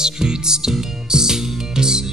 streets don't seem the same.